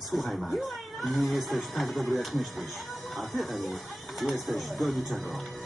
Słuchaj, Max, nie jesteś tak dobry, jak myślisz. A ty, jesteś do niczego.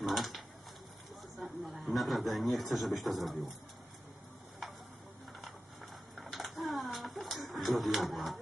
Matt, naprawdę nie chcę, żebyś to zrobił. Do diabła.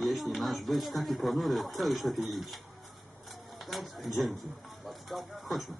Jeśli masz być taki ponury, to już lepiej idź. Dzięki. Chodźmy.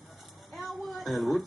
Elwood,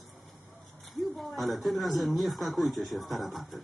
ale tym razem nie wpakujcie się w tarapaty.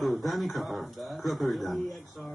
Tu Danny Cropper, Cropper i Dan.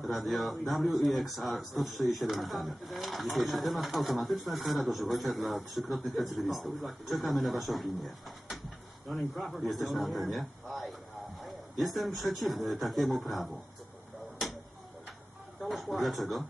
Radio WEXR 103,7 FM. Dzisiejszy temat automatyczna kara dożywocia dla trzykrotnych recydywistów. Czekamy na Wasze opinie. Jesteś na antenie? Jestem przeciwny takiemu prawu. Dlaczego?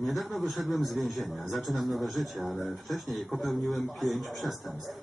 Niedawno wyszedłem z więzienia. Zaczynam nowe życie, ale wcześniej popełniłem pięć przestępstw.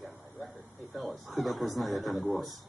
Chyba poznaję ten głos.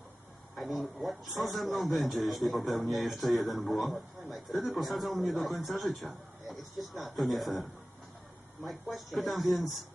Co ze mną będzie, jeśli popełnię jeszcze jeden błąd? Wtedy posadzą mnie do końca życia. To nie fair. Pytam więc,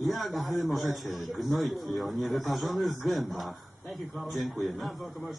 jak wy możecie, gnojki o niewyparzonych gębach, dziękujemy,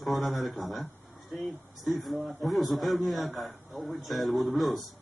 pora na reklamę? Steve mówił zupełnie jak Elwood Blues.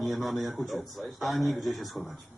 Nie mamy jak uciec, ani gdzie się schować.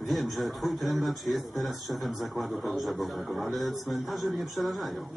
Wiem, że twój trębacz jest teraz szefem zakładu pogrzebowego, ale cmentarze mnie przerażają.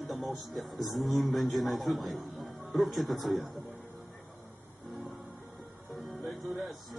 Z nim będzie najtrudniej. Róbcie to, co ja.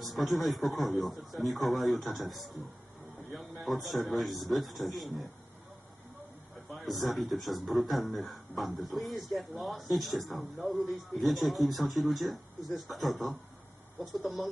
Spoczywaj w pokoju, Mikołaju Czaczewski. Odszedłeś zbyt wcześnie. Zabity przez brutalnych bandytów. Idźcie stąd. Wiecie, kim są ci ludzie? Kto to?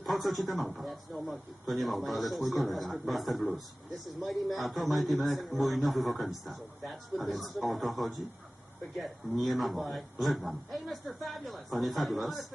Po co ci ta małpa? To nie małpa, ale twój kolega, Buster Blues. A to Mighty Mac, mój nowy wokalista. A więc o to chodzi? Nie ma mowy. Żegnam. Panie Fabulous,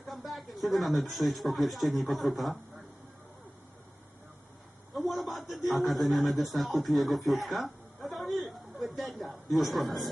kiedy mamy przyjść po pierścienie i po trupa? Akademia Medyczna kupi jego piutka? Już po nas.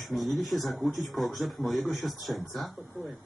Ośmielili się zakłócić pogrzeb mojego siostrzeńca?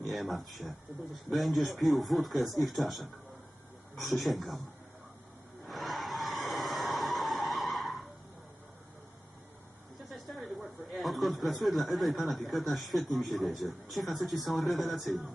Nie martw się. Będziesz pił wódkę z ich czaszek. Przysięgam. Odkąd pracuję dla Eda i pana Piketa, świetnie mi się wiedzie. Ci faceci są rewelacyjni.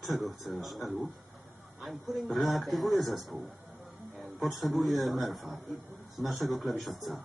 Czego chcesz, Elwood? Reaktywuję zespół. Potrzebuję Murpha, naszego klawiszowca.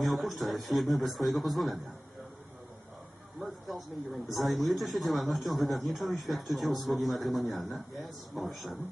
Nie opuszczę firmy bez twojego pozwolenia. Zajmujecie się działalnością wydawniczą i świadczycie usługi matrymonialne? Owszem.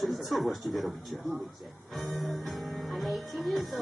Czyli co właściwie robicie?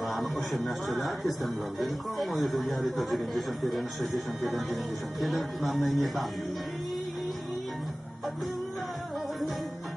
Mam 18 lat, jestem blondynką, moje wymiary to 91, 61, 91, mam na imię Bambi. I do love you.